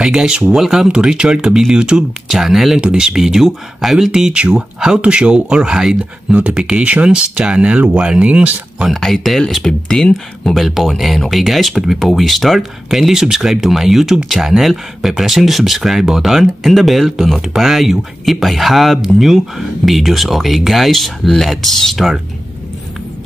Hi guys, welcome to Richard Kabili YouTube channel and to this video, I will teach you how to show or hide notifications, channel warnings on ITEL S15 mobile phone. And okay guys, but before we start, kindly subscribe to my YouTube channel by pressing the subscribe button and the bell to notify you if I have new videos. Okay guys, let's start.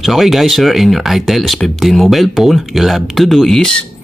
So okay guys, sir, in your ITEL S15 mobile phone, you'll have to do is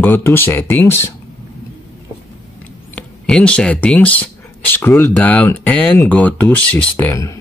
go to settings In Settings, scroll down and go to System.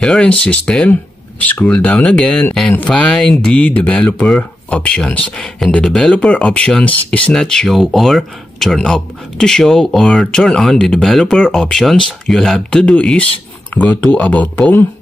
Here in System, scroll down again and find the Developer options. And the developer options is not show or turn off. To show or turn on the developer options, you'll have to do is go to About Phone.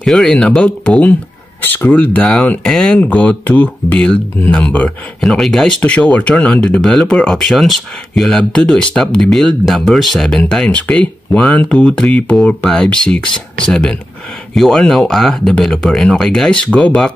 Here in About Phone, scroll down and go to build number. And okay guys, to show or turn on the developer options, you'll have to do stop the build number 7 times, okay? 1, 2, 3, 4, 5, 6, 7. You are now a developer. And okay guys, go back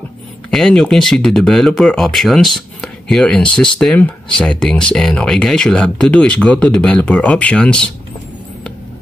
and you can see the developer options here in system settings. And okay guys, you'll have to do is go to developer options.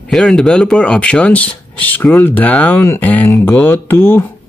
Here in developer options, scroll down and go to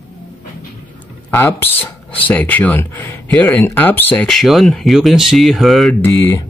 apps section. Here in apps section, you can see here the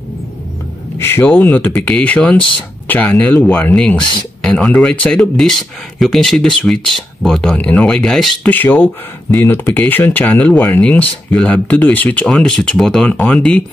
show notifications channel warnings. And on the right side of this you can see the switch button. And okay guys to show the notification channel warnings you'll have to do is switch on the switch button on the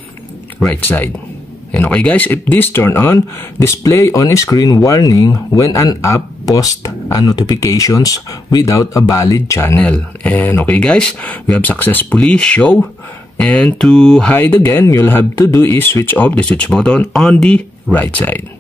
right side and okay guys, if this turn on, display on screen warning when an app post a notifications without a valid channel. And okay guys, we have successfully show. And to hide again, you'll have to do is switch off the switch button on the right side.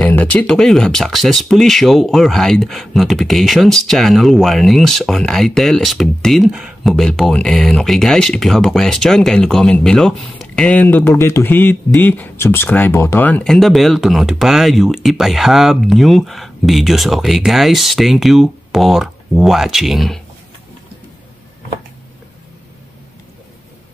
And that's it. Okay, we have successfully show or hide notifications, channel warnings on ITEL S15 mobile phone. And okay guys, if you have a question, kindly comment below. And don't forget to hit the subscribe button and the bell to notify you if I have new videos. Okay guys, thank you for watching.